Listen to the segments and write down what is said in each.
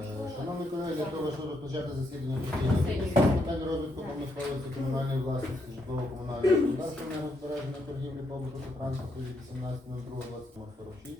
Е, Шановні колеги, для того, щоб розпочати засідання постійної питань розвитку промисловості комунальної власності, житлово-комунального господарства, нерозбереження торгівлі, побуту та транспорту від 18.02.2046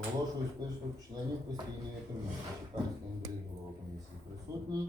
оголошую список членів постійної комісії. Чекальський Андрій, голова комісії присутній,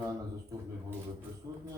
Ганна, заступник голови присутня,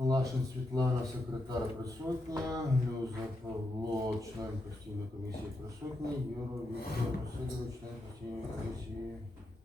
Лашин Світлана, секретар присутня, Глюза Павло, член постійної комісії присутній, Юро Віктор Васильович, член постійної комісії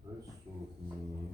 присутній.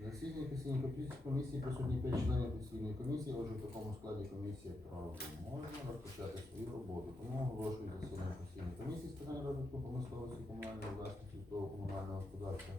На засіданні постійної комісії- присутні 5 членів постійної комісії, отже, в такому складі комісія правда можна розпочати свою роботу. Тому оголошую засідання постійної комісії з питань розвитку промисловості, комунальної власності, того комунального господарства,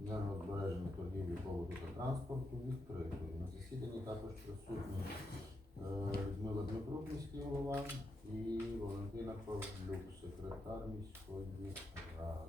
енергозбереження, торгівлі, побуту та транспорту відкритою. На засіданні також присутні е, Людмила Дмитрук, міський голова, і Валентина Павлюк, секретар міської ради.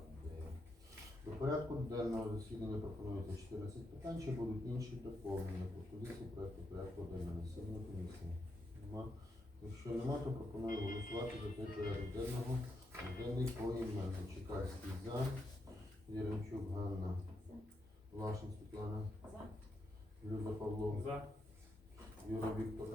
До порядку денного засідання пропонується 14 питань, чи будуть інші доповнення пропозиції проекту порядку денного засідання комісії. Якщо нема, то пропоную голосувати за цей порядок денного. Денний поіменно. Чекальський за, Яремчук Ганна, Лашин Світлана, Люда Павло, За. Юра Віктор.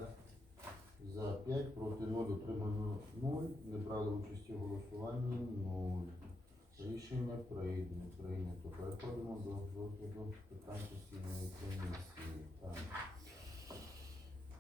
За 5, проти 0, утримано 0, не брали участі в голосуванні 0. Рішення прийнято. прийнято. Переходимо до розгляду питань постійної комісії. Так.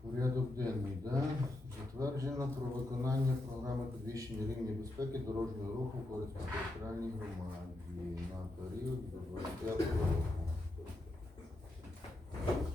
Порядок денний, да? Затверджено про виконання програми підвищення рівня безпеки дорожнього руху в територіальній громаді на період до 25 року. Руху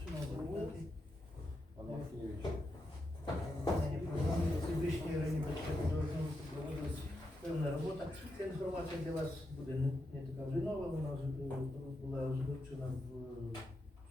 проводилась певна робота. Ця інформація для вас буде не, така вже нова, вона була озвучена в е,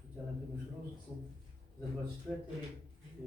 соціальному комісії розвитку за 24 рік, е,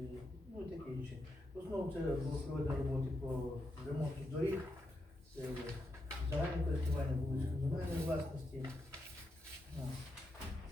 ну і таке інше. В основному це було проведено роботи по ремонту доріг, загальне користування вулиць комунальної власності.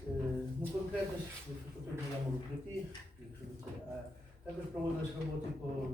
Е, Ну, конкретно, якщо потрібно, я прийти, якщо це. А також проводились роботи по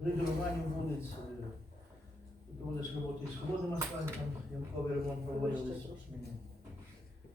грейдеруванню вулиць, е, проводились роботи з холодним асфальтом, ямковий ремонт проводились.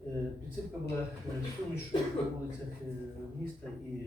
Е, Підсипка була сумішу по вулицях міста і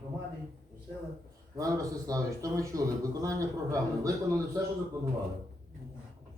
громади, по селах. Іван Ростиславович, що ми чули? Виконання програми. Виконали все, що запланували?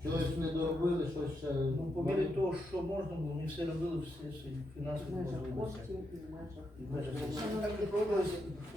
Щось не доробили, щось ще. Ну, по мірі того, що можна було, ми все робили, все свої фінансові межах можливості. коштів і в межах. І в межах коштів. Шановні депутати,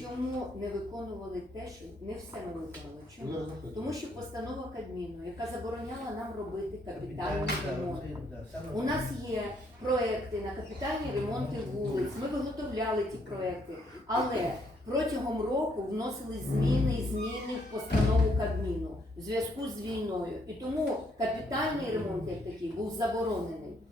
Чому не виконували те, що не все ми виконали? Я Чому? Тому що постанова Кабміну, яка забороняла нам робити капітальний Капітальний, ремонт. так, це, да, саме У нас є проекти на капітальні ремонти вулиць. Ми виготовляли ті проекти, але протягом року вносили зміни і зміни в постанову Кабміну в зв'язку з війною. І тому капітальний ремонт як такий був заборонений.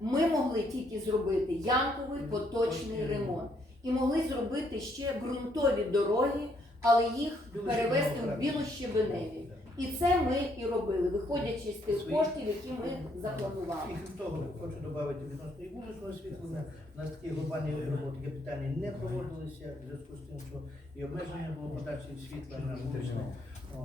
Ми могли тільки зробити ямковий поточний ремонт і могли зробити ще ґрунтові дороги, але їх перевести в білощебеневі. І це ми і робили, виходячи з тих коштів, які ми запланували. І крім того, хочу додати відносно і вуличного освітлення. У нас такі глобальні роботи капітальні не проводилися в зв'язку з тим, що і обмеження було подачі світла на вуличне.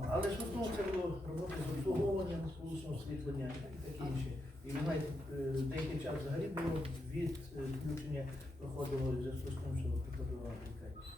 Але ж в основному це було роботи з обслуговуванням вуличного освітлення і таке інше. І ви знаєте, е, деякий час взагалі було від е, включення проходило в зв'язку з тим, що приходило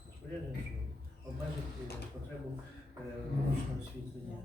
розпорядження, що обмежить е, потребу е, вуличного освітлення.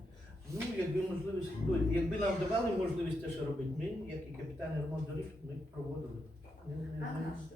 Ну, якби можливість, ну, якби нам давали можливість те, що робити ми, як і капітальний ремонт доріг, ми проводили. Ми- ми-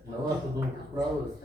ми- На вашу думку, справились?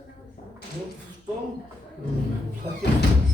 Ну, в тому,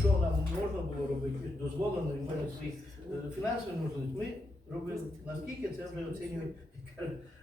що нам можна було робити, дозволено, і в мене свої е, фінансові можливості, ми робили. Наскільки це вже оцінюють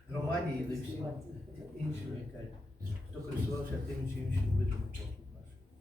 громаді і всі інші, яка, хто користувався тим чи іншим видом.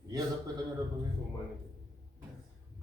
Є запитання доповідь? У мене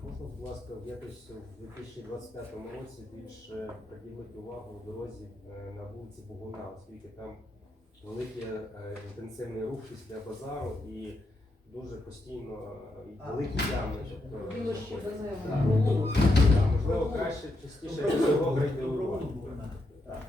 можна, будь ласка, якось в 2025 році більше приділити увагу дорозі е, на вулиці Богуна, оскільки там великий е, інтенсивний рух після базару і дуже постійно е, великі ями. тобто, Можливо, краще частіше так,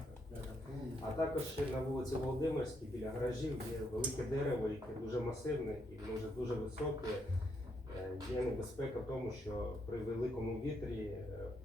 провулок. А також ще на вулиці Володимирській біля гаражів є велике дерево, яке дуже масивне і воно вже дуже високе. Е, Є небезпека в тому, що при великому вітрі е,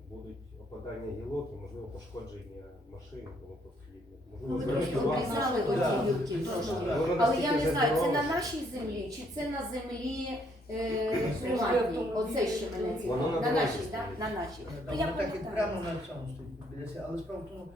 будуть опадання гілок і можливо пошкодження машин, тому подібне. Ну, ми трошки обрізали оці гілки Ну, трошки. Але я не знаю, це на нашій землі чи це на землі е, приватній. Оце ще мене цікаво. на На нашій, так? На нашій. Е, Ну, я так і пам'ятаю. прямо на цьому стоїть Але справа в тому,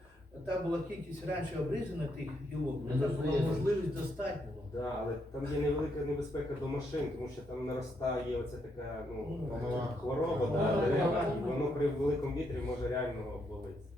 там була кількість раніше обрізаних тих гілок, Ну, не це було є. можливість достати було. Да, але там є невелика небезпека до машин, тому що там наростає оця така ну, Ну, Хвороба. да, дерева, і воно при великому вітрі може реально обвалитися.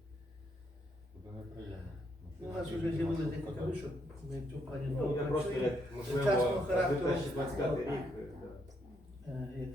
Ну, У нас вже з'явилися декілька вишок, ми в цьому плані Ну, я просто як можливо характеру. 2025 рік. е. Е,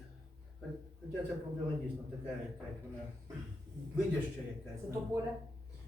хо- Хоча ця проблема дійсно така, яка як вона видяща якась. Це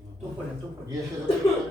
ну. тополя. Тополя, тополя. Є ще запитання?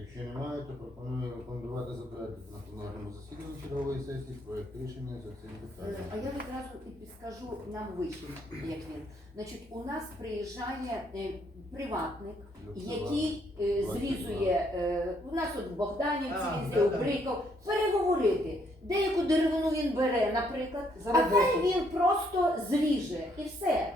Якщо немає, то пропоную рекомендувати затвердити на пленарному засіданні чергової сесії проект рішення за цим Е, А я відразу і підскажу нам вихід, як він. Значить, у нас приїжджає е, приватник, який е, зрізує, е, у нас от в Богданівці, А, їздив, да-да. Бриков, переговорити. Деяку деревину він бере, наприклад, За а хай він просто зріже і все.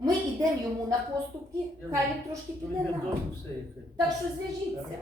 Ми йдемо йому на поступки, Я хай він трошки Ну, піде нам. все яке. Так що зв'яжіться.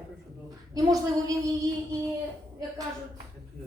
І можливо він її і, як кажуть,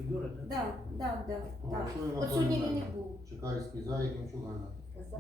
Юра, так? да, да, да, так. От сьогодні він і був. Чекальський за, Якимчук Ганна.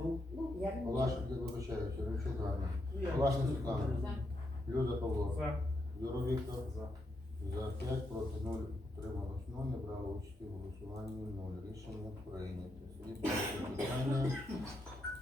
Ну, Ну, я не Палашик, я вибачаюся, Ремчук Ганна. ну, я- Власне, Світлана. За. Люда Павло. За. Юро Віктор. За. За 5, проти 0, утрималось 0, не брало участі в голосуванні 0. Рішення прийнято. Слідуюче питання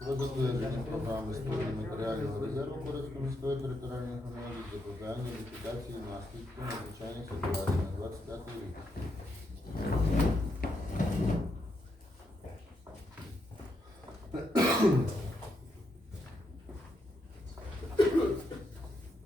про затвердження програми створення матеріального резерву Корецької міської територіальної громади запобігання ліквідації наслідків надзвичайних ситуацій на 25 рік.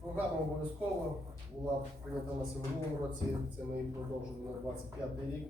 Програма обов'язкова була прийнята на минулому році, це ми її продовжили на 25 рік.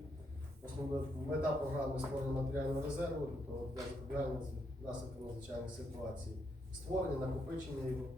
Основна мета програми створення матеріального резерву тобто для запобігання наслідків надзвичайних ситуацій. Створення, накопичення його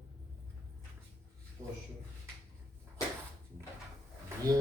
тощо. Є,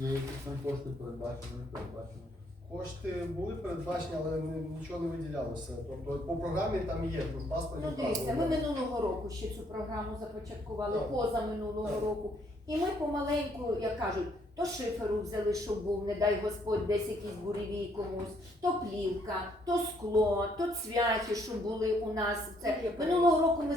якісь там кошти передбачені, передбачені? Кошти були передбачені, але нічого не виділялося. Тобто по програмі там є, в Ну дивіться, ми минулого року ще цю програму започаткували, Так. поза минулого Так. року. І ми помаленьку, як кажуть, то шиферу взяли, щоб був, не дай Господь, десь якийсь буревій комусь, то плівка, то скло, то цвяхи, щоб були у нас. Це минулого року ми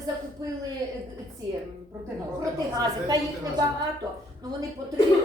закупили е, ці Протигази. протигази, та їх небагато, ну вони по три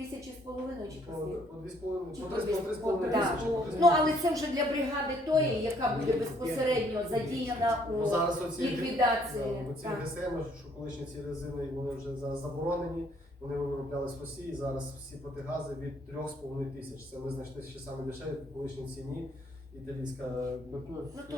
тисячі з половиною чи по По, дві з половиною, по по три по три з половиною Да. тисячі. по три з Ну половиною. але це вже для бригади тої, яка буде безпосередньо задіяна Ну, у зараз оці ліквідації. Да, оці Так. ДСМ, що колишні ці резини, вони вже зараз заборонені. Вони вироблялись в Росії. Зараз всі протигази від 3,5 тисяч. Це ми знайшли ще саме дешеві по колишній ціні. Італійська Ну, то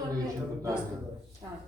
да. Так.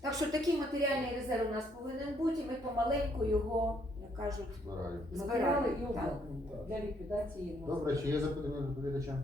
Так що такий матеріальний резерв у нас повинен бути, і ми помаленьку його, кажуть, Збираю. Матеріали і обладнання для ліквідації. Добре, чи є запитання до доповідача?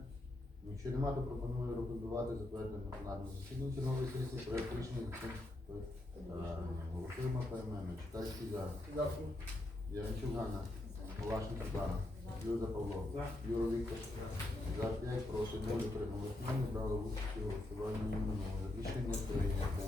Якщо нема, то пропоную рекомендувати затвердити на пленарному засіданні чергової сесії проект рішення питанням. Голосуємо поіменно. Чекальський за. Дякую. Яремчук Ганна. Палашник Світлана. Люда Павло. За. Юро Віктор. За 5, проти 0, утрималось 0, не брали участі у голосуванні 0. Рішення прийнято.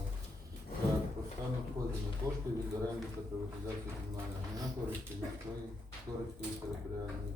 Так, постав надходження коштів від оренди та приватизації комунального майна Корицької міської Корицької територіальної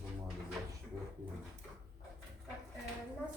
громади 24 рік. Так, е, у нас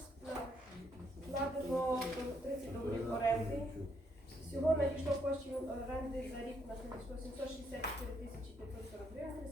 вкладено 30 договорів оренди. Всього надійшло коштів оренди за рік надійшло 764 тисячі 540 гривень.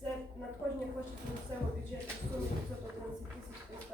Це надходження коштів до місцевого бюджету в сумі 511 тисяч 301 гривні.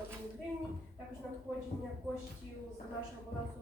Також надходження коштів з нашого балансу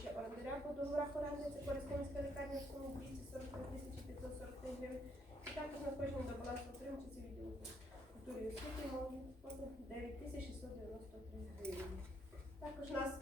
ще орендаря по договорах оренди. Це Корейська лікарня в сумі 243 тисячі 543 гривень. І також надходження до балансу отримувачів це відділу культури і освіти молоді спорту 9 тисяч 693 гривні. Також у нас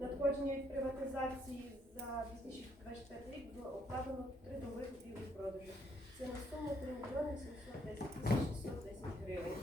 надходження від приватизації за 2024 рік було укладено три договори купівлі продажу. Це на суму 3 мільйони 710 тисяч 610 гривень.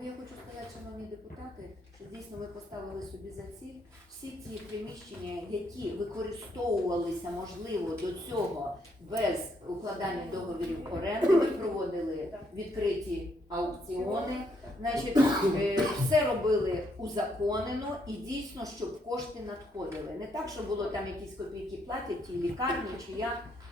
Ну, я хочу сказати, шановні депутати, що дійсно ми поставили собі за ціль всі ті приміщення, які використовувалися, можливо, до цього без укладання договорів оренди. Ми проводили відкриті аукціони. Значить, е, все робили узаконено і дійсно, щоб кошти надходили. Не так, щоб було там якісь копійки платять ті лікарні чи як,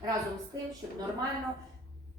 разом з тим, щоб нормально.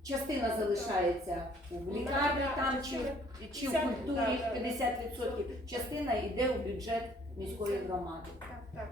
Частина залишається у лікарні там чи, чи в культурі 50%, частина йде у бюджет міської громади. Так, так.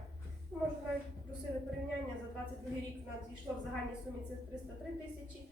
Ну, навіть просили порівняння за 22 рік у нас дійшло в загальній сумі це 303 тисячі,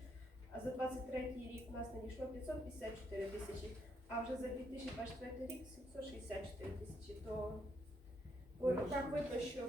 а за 23 рік у нас надійшло 554 тисячі, а вже за 2024 рік 764 тисячі. То так видно, що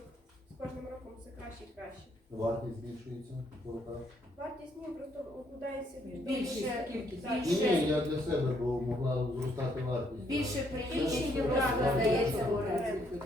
з кожним роком все краще і краще. Вартість збільшується по роках. Вартість ні, просто укладається Більшість, кількість. так, Ні, Більше- я для себе, бо могла зростати вартість. Більше приміщень просто просто в оренду.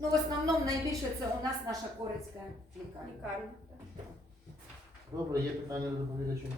Ну, в основному найбільше це у нас наша корицька лікарня. Добре, є питання до доповідача?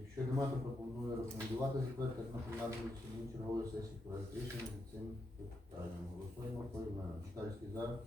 Якщо немає, то пропоную рекомендувати затвердити на пленарному засіданні чергової сесії проект рішення з цим питанням. Голосуємо по іменам. Читальський за,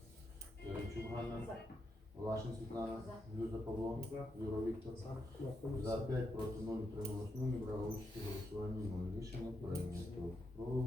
Яремчук Ганна, Влашин Світлана, Люза Павло, Юро Віктор. За 5 проти 0 утрималось 0, не брали участь 0. Рішення прийнято. Про,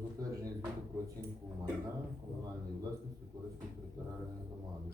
затвердження звіту про оцінку майна комунальної власності Корейської територіальної громади.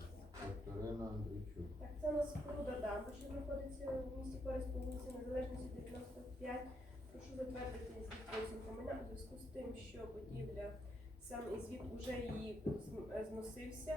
Катерина Андрійчук. Так, це у нас споруда дамби, що знаходиться в місті Корис по вулиці Незалежності 95. Прошу затвердити звіт про оцінку майна у зв'язку з тим, що будівля сам і звіт вже її е, зносився.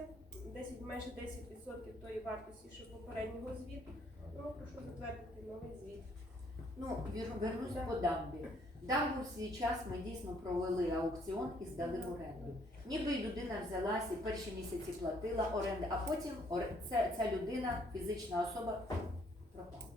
10, майже 10% тої вартості, що попереднього звіту. Ну, прошу затвердити новий звіт. Ну, вернусь по дамбі. Дамбу в свій час ми дійсно провели аукціон і здали в оренду. Ніби людина взялась і перші місяці платила оренди, а потім ця людина, фізична особа, пропала.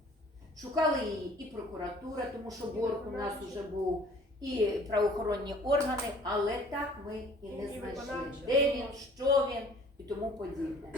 Шукали її і прокуратура, тому що борг у нас вже був, і правоохоронні органи, але так ми і не знайшли, де він, що він і тому подібне.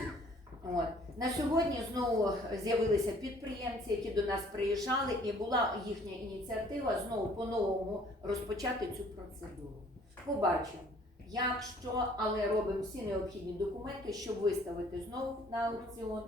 От. На сьогодні знову з'явилися підприємці, які до нас приїжджали, і була їхня ініціатива знову по-новому розпочати цю процедуру. Побачимо, як що, але робимо всі необхідні документи, щоб виставити знову на аукціон,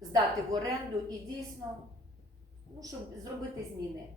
здати в оренду і дійсно, ну, щоб зробити зміни.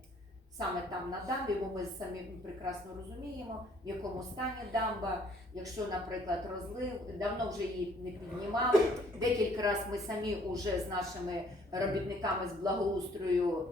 Саме там на дамбі, бо ми самі прекрасно розуміємо, в якому стані дамба. Якщо, наприклад, розлив, давно вже її не піднімали. Декілька разів ми самі вже з нашими робітниками з благоустрою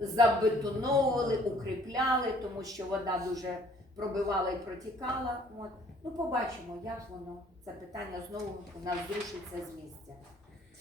забетоновували, укріпляли, тому що вода дуже пробивала і протікала. От. Ну, побачимо, як воно це питання знову у нас зрушиться з місця.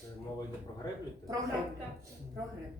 Це мова йде про греблю? Про греблю. Так, Про греблю.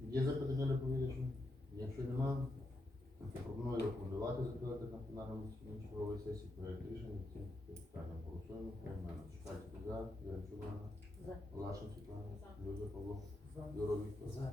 Є запитання доповідачу? Якщо немає, то пропоную рекомендувати затвердити на пленарному засіданні чергової сесії проект рішення цим питанням. Голосуємо по іменам. За, Яремчук Ганна, За. Лашин Світлана, Люза Павло, Юро Віктор. За.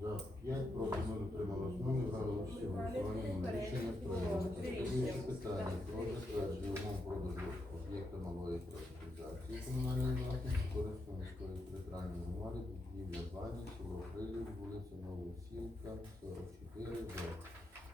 За 5 проти 0 утрималось 0, не брали участь у голосуванні. нуль. Рішення прийнято. Слідуюче питання про затвердження умов продажу об'єкта малої приватизації комунальної власності Корейської міської територіальної громади, будівля бані, село Крилів, вулиця Новосілка, 44, Б.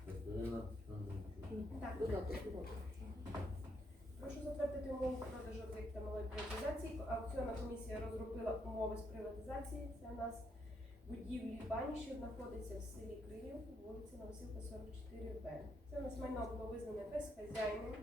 Катерина Андрійчук. так. Прошу затвердити умови продажу об'єкта малої приватизації. Аукціонна комісія розробила умови з приватизації. Це у нас будівлі бані, що знаходиться в селі Крилів, вулиця Новосілка, 44Б. Це у нас майно було визнане безхазяйним.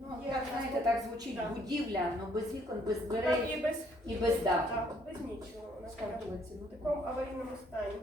Ну, є так, знаєте, так звучить Так. будівля, ну без вікон, без Так, дверей і без, і без даху. так, без нічого. У нас така в такому аварійному стані.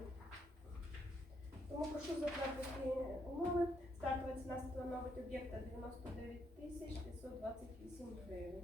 Тому прошу затвердити умови. Стартова ціна становить об'єкта 99 тисяч 528 гривень.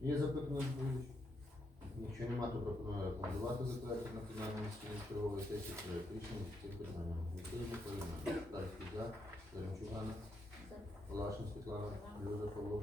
Є запитання доповідачу? Якщо немає, то пропоную рекомендувати затвердити на пленарному засіданні чергової сесії проект рішення з цим питанням. Голосуємо по іменам. Читальський за, Яремчук Ганна, Світлана, Люза Павло,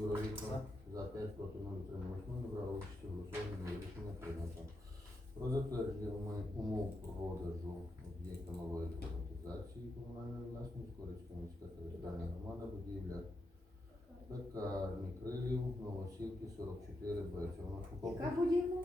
Юро Віктор. За 5 проти 0 утрималось 0, не участь у голосуванні, рішення прийнято. Про затвердження умов- умов продажу об'єкта малої приватизації комунальної власності Корицька міська територіальна громада, будівля пекарні Крилів, Новосілки, 44 Б. Це воно Яка будівля?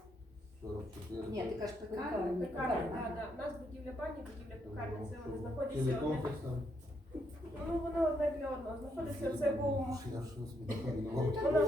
44. Ні, ти кажеш пекарня. Пекарня. Пекарня, так. У нас будівля бані, будівля пекарні, це вони знаходяться одне. комплекс там. Ну воно одне для одного. Знаходиться це був. Я не. Воно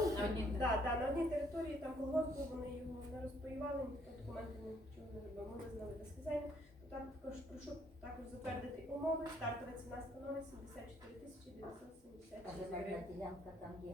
да, да, на одній території там колгосп був, вони його не розпаювали, ніхто документи нічого не робив. Ми визнали без хазяїна. То також прошу також затвердити умови. Стартова ціна становить 74 тисячі 976 гривень. ділянка там є.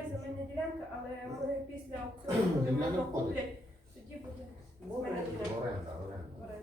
Є земельна ділянка, але ми після аукціону, коли Земля не воно входить. куплять, тоді буде земельна ділянка. Оренда, оренда.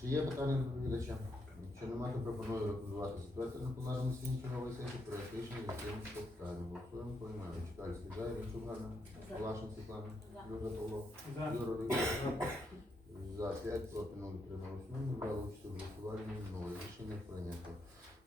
Чи є питання до доповідача? Якщо немає, то пропоную рекомендувати затвердити на пленарному засіданні чергової сесії проект рішення за цим питанням. Голосуємо по імені. Чекальський за, Іванчук Ганна, Палашин Світлана, Люда Павло, Юра Вікторович. За 5 проти 0 утрималось 0, брали участь у голосуванні 0. Рішення прийнято.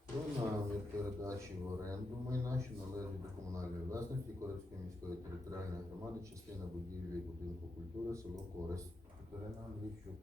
Про намір передачі в оренду майна, що належить до комунальної власності Корецької міської територіальної громади, частина будівлі будинку культури, село Корець. Катерина Андрійчук.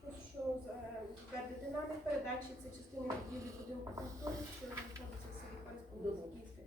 Прошу е, затвердити намір передачі це частини будівлі будинку культури, що знаходиться в селі Польсько-Мозиківське,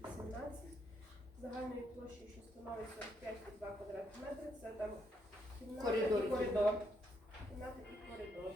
18, загальною площею, що становить 45,2 квадратних метри. Це там Коридор. і коридор. Кімната і коридор.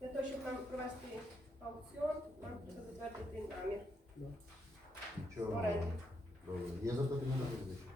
Для того, щоб нам провести аукціон, нам треба затвердити намір. Нічого. Оренди. Добре. Є запитання на доповідача?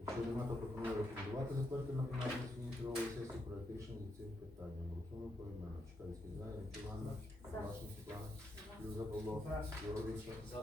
Якщо немає, то пропоную рекомендувати затвердити на пленарній сесії чергової сесії проект рішення з цим питанням. Голосуємо по імenu. Чекальський за, Іванчук Ганна, Палашин Світлана, Люда Павло, Юра Вікторович.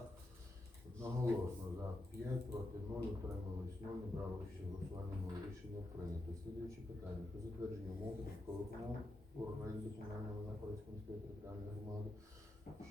Одноголосно за 5 проти 0, утримались 0, не у голосуванні 0. Рішення прийнято. Слідуючі питання. Про затвердження умов додаткових умов організації комунального находської міської територіальної громади,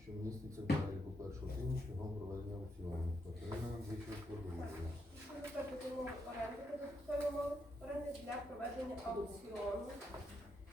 що міститься в переліку першого північ шляхом проведення аукціону. Катерина додаткові умови оренди для проведення аукціону.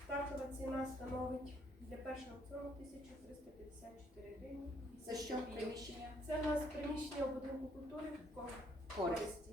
Стартова ціна становить для першого аукціону 1354 гривні. Це що приміщення? Це у нас приміщення у будинку культури в користі.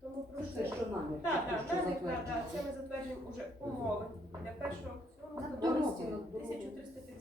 Тому прошу. Це що намір? Так, так, Що намір, так, так, це ми затверджуємо вже умови. Для першого На становить 1354.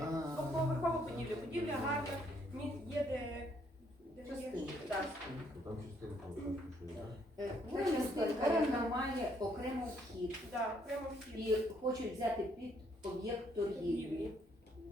А. Двоповерхова будівля. Будівля гарна, є де, так? Е, має окремо вхід. і хочуть взяти під об'єкт торгівлі.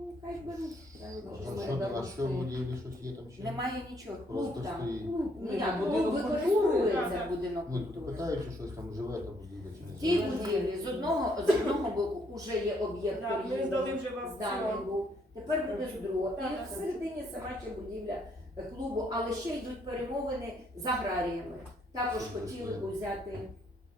Ну, хай беруть. А що, а що в будівлі щось є там ще? Немає нічого. Клуб Просто там. стоїть. Ну, як, будинок клуб використовується будинок Ну, культури. питаю, чи щось там живе та будівля чи не В тій живе. будівлі з одного з одного боку вже є об'єкт Так, ми торгівлі. здали вже в зданий аукціон. був. Тепер буде з другого. Так, І так. всередині сама ще будівля е, клубу, але ще йдуть перемовини з аграріями. Також хотіли б взяти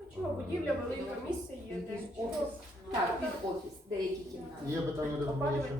Ну чого, будівля велика, місце є, де Якийсь чого. офіс. Так, під офіс, деякі кімнати. Є питання до доповідача?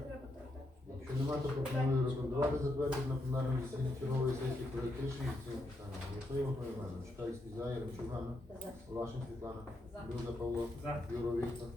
Якщо немає, то пропоную рекомендувати затвердити на пленарному засіданні чергової сесії проект рішення з цим питанням. Голосуємо по іменам. Чекальський за, Яремчук Ганна, Лашин Світлана, Люда Павло, За. Юро Віктор.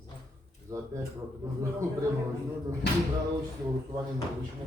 За 5 проти 0, утрималось 0, брали участь у голосуванні на рішення.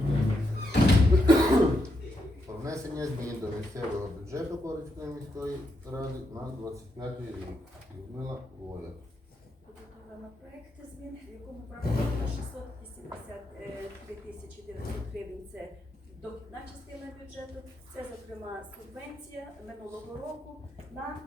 Про внесення змін до місцевого бюджету Корицької міської ради на 25 рік. Людмила Воля. Якому враховано 683 тисячі 900 гривень. Це дохідна частина бюджету. Це, зокрема, субвенція минулого року на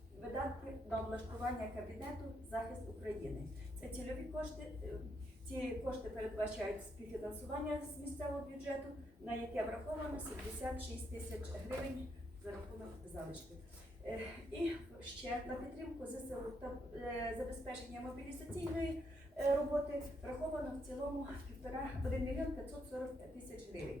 видатки на облаштування кабінету захист України. Це цільові кошти. е, Ці кошти передбачають співфінансування з місцевого бюджету, на яке враховано 76 тисяч гривень за рахунок залишків. Е, І ще на підтримку ЗСУ та е, забезпечення мобілізаційної роботи враховано в цілому півтора 1 мільйон 540 тисяч гривень.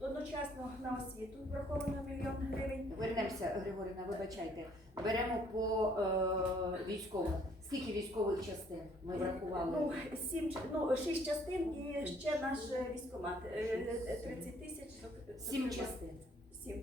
Одночасно на освіту враховано мільйон гривень. Вернемося, Григорівна, вибачайте. Беремо по е, військовому. Скільки військових частин ми врахували? Ну, сім, ну, шість частин і ще наш е, військкомат. Е, 30 тисяч. Сім частин. Сім.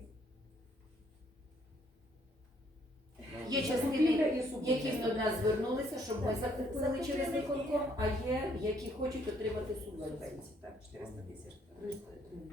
Є частини, які до нас звернулися, щоб ми закупили через виконком, а є, які хочуть отримати субвенцію. Так, 400 тисяч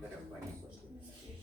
перерахування коштів.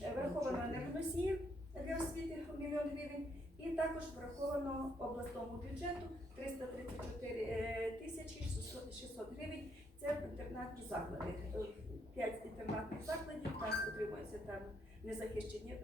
Е, Враховано енергоносії для освіти мільйон гривень. І також враховано обласному бюджету 334 е, тисячі 600 600 гривень. Це інтернатні заклади. Е, П'ять інтернатних закладів. У нас утримуються там незахищені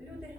люди.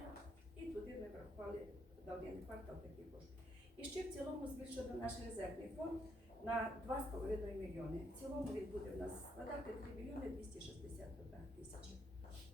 І І туди ми врахували на квартал такі кошти. І ще в цілому збільшено наш резервний фонд на 2,5 мільйони. В цілому він буде в нас складати 3 мільйони 261 тисячі.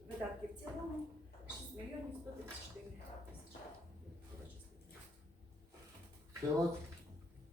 Видатки в цілому 6 мільйонів 134 тисячі. От?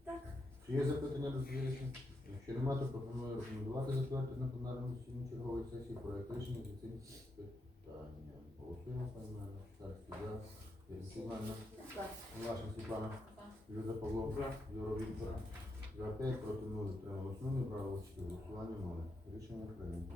Так. Чи є запитання до звірити? Якщо немає, то пропоную рекомендувати затвердити на пленарному засіданні чергової сесії проект рішення за цим питанням. Голосуємо пане мене. Шкарський за. Єрці Івановна. Влашин Світлана. Люда Павло. Юро Віктор. За 5 проти 0 утрималось 0, не брали участь у голосуванні 0. Рішення прийнято.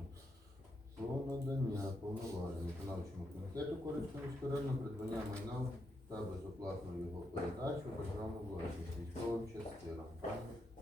Слово надання повноважень виконавчому комітету Корицького міського району придбання майна та безоплатну його передачу програму власність військовим частинам.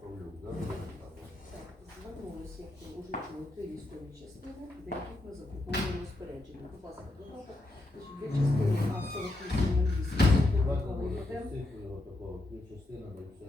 Павлюк, за результатом. Звернулися, як ви вже чули, три військові частини, до яких ми закуповуємо розпорядження. Будь ласка, додаток. Значить, дві частини на 48 Давайте коли може йдемо. пустити його такого, є частина, де все.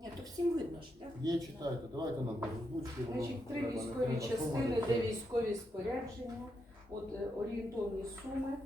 Ні, то всім видно ж, так? Є, читайте, давайте на без озвучки. Значить, три військові частини, де військові спорядження, от е, орієнтовні суми.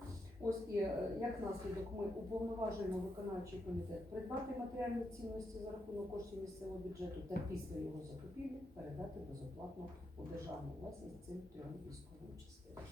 Ось і е, як наслідок ми уповноважуємо виконавчий комітет придбати матеріальні цінності за рахунок коштів місцевого бюджету та після його закупівлі передати безоплатно у державну власність цим трьом військовим частинам.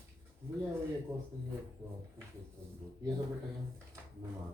Вияву є, кошти є, буде. Є запитання? Нема.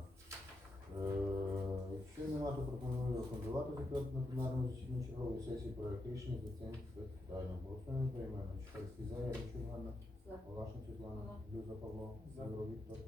Е, Якщо нема, то пропоную рекомендувати затвердити на пленарному засіданні чергової сесії проект рішення за цим питанням. Голосуємо поіменно. Чекальський за, Яричук Ганна. За. Волошин Світлана. Люза Павло. Юро Віктор.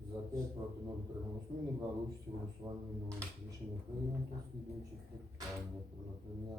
За 5 проти 0 утрималось 0, не брали участь у голосуванні минулого рішення прийнято. Слідуючі питання про надання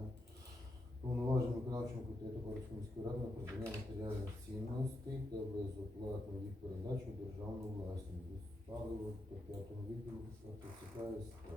повноважень виконавчому комітету міської ради на придбання матеріальних цінностей та безоплатну їх передачу державну власність. Паливо до п'ятого відділу ТЦК СП.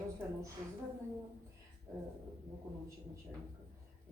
Розглянувши звернення е, виконуючого начальника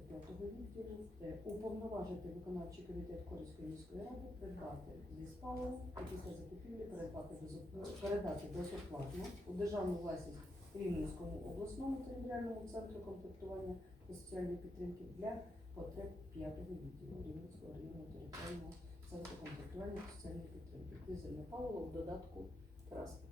п'ятого відділу, уповноважити виконавчий комітет Корейської міської ради придбати зі спалу і після закупівлі передати безоп- передати безоплатно у державну власність Рівненському обласному територіальному центру комплектування та соціальної підтримки для потреб п'ятого відділу Рівненського районного територіального центру комплектування та соціальної підтримки. Дизельне паливо в додатку транспорт.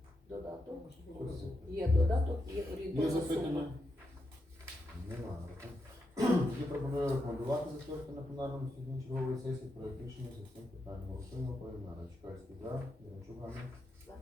Додаток є додаток, є Є орієнтовна сума. запитання? Нема. Тоді пропоную рекомендувати затвердити на пленарному засіданні чергової сесії проект рішення за цим питанням. Голосуємо поіменно. Чекальський за, Яричук Ганна. За.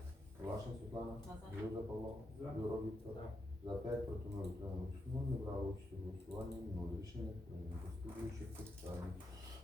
Світлана. За. Люда Павло. Юро Віктор. За 5 проти 0 утрималось 0, не брали участь у голосуванні 0. Рішення прийнято. Слідуючі питання.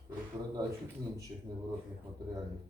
Про передачу інших неворотних матеріальних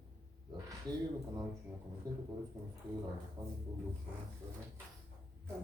активів виконавчому комітету Корейської міської ради. Пане Павлюк, що вам сказати? Так,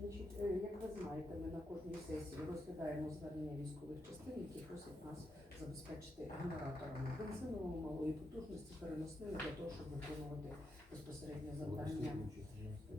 Значить, е, як ви знаєте, ми на кожній сесії розглядаємо звернення військових частин, які просять нас забезпечити генераторами бензинового малої потужності, переносними для того, щоб виконувати безпосередньо завдання.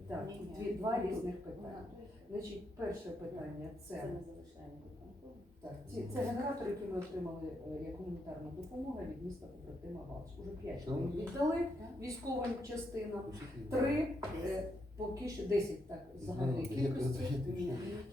Так, дві, два різних питання. Значить, перше питання це. Так, ці, це генератор, який ми отримали е, як гуманітарна допомога від міста побратима Галич. Уже п'ять ми віддали військовим частинам, три е, поки що 10 так загальної кількості.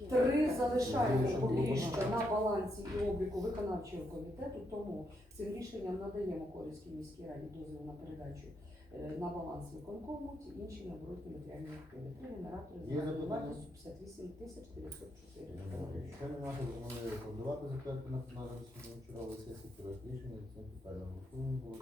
Три залишаємо поки що на балансі і обліку виконавчого комітету, тому цим рішенням надаємо Корейській міській раді дозвіл на передачу е, на баланс виконкому, ці інші наоборотні матеріальні активи. Три генератори з 58 тисяч 904 гривень. Якщо немає, то пропоную рекомендувати затвердити на пленарному засіданні чергової сесії проект рішення цим питанням. Голосуємо.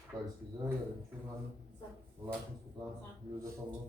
Чекальський за, Яричук Ганна. За. Влашин Світлана. Люда Павло.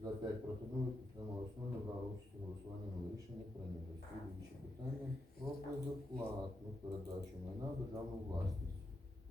За 5 проти 0, основну 0, не брали участь у голосуванні 0. Рішення прийнято. Слідуючі питання про безоплатну передачу майна в державну власність.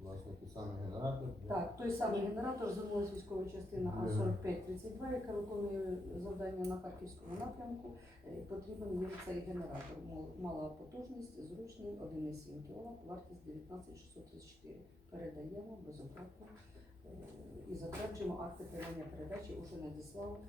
Власне, той самий генератор. Так, той самий генератор звернулася військова частина А4532, яка виконує завдання на харківському напрямку. Е, Потрібен їм цей генератор. Мала потужність, зручний, 1,7 кВт, вартість 19634. Передаємо безоплатно е, і затверджуємо акти приймання передачі. Уже надіслав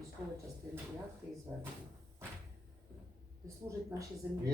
військова частина і акти і звернення. Де служать наші землі.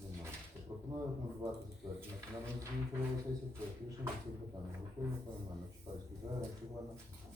Запитання? Нема. То Пропоную рекомендувати затвердити на засіданні чергової сесії проект рішення цим питанням. Голосуємо поіменно. Чекальський за.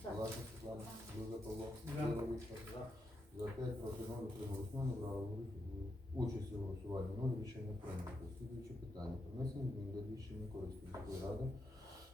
За. Власне Світлана. Люда Павло. За. За 5 проти 0 утрималось 0, брали участь у голосуванні 0, рішення прийнято. Слідуюче питання. Про внесення змін до рішення Корейської міської ради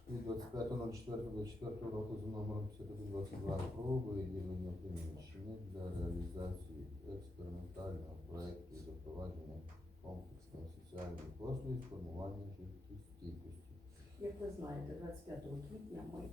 від 25.04.24 року за номером 5122 про виділення приміщення для реалізації експериментального проекту і запровадження формування життєстійкості. Як ви знаєте, 25 квітня ми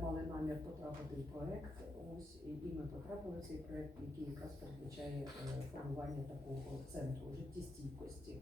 мали намір потрапити в проект. Ось і ми потрапили в цей проект, який якраз передбачає е, формування такого центру життєстійкості.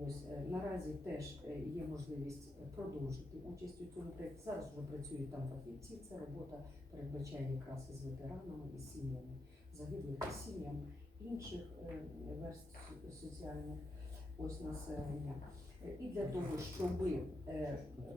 Ось е, наразі теж е, є можливість продовжити участь у цьому проєкті. Зараз вже працюють там фахівці. Ця робота передбачає якраз із ветеранами і сім'ями загиблих сім'ям інших верств соціальних ось населення. Е, І для того, щоб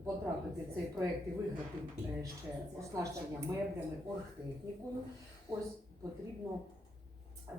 потрапити в цей проект і виграти е, ще оснащення меблями, оргтехнікою, ось потрібно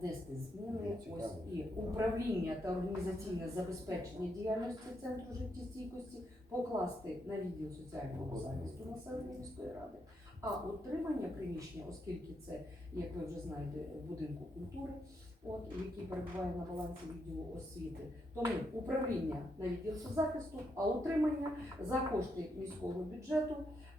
внести зміни. Ось і управління та організаційне забезпечення діяльності центру життєстійкості покласти на відділ соціального захисту населення міської ради. А утримання приміщення, оскільки це, як ви вже знаєте, будинку культури, от який перебуває на балансі відділу освіти, тому управління на відділ захисту, а утримання за кошти міського бюджету,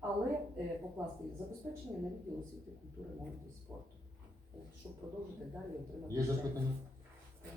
але е, покласти забезпечення на відділ освіти, культури, молоді і спорту, От, щоб продовжити далі отримати. Є запитання? е,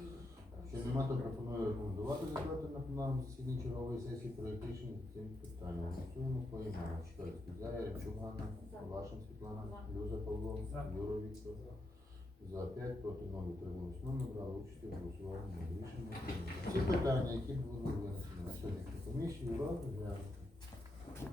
Що нема, то пропоную рекомендувати затвердити на пленарному засіданні чергової сесії проект рішення з цим питанням. Голосуємо по іменам. Чекайте, Заря, Ремчук, Ганна, Вашин, Світлана, Люза, Павло, Юра, Віктор. За 5, проти 0, утрималось 0, набрали участь в голосуванні. Рішення прийнято. Всі питання, які були винесені на сьогоднішню комісію, для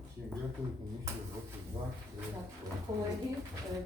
Всім дякую, комісію, 22, 3, Колеги, е,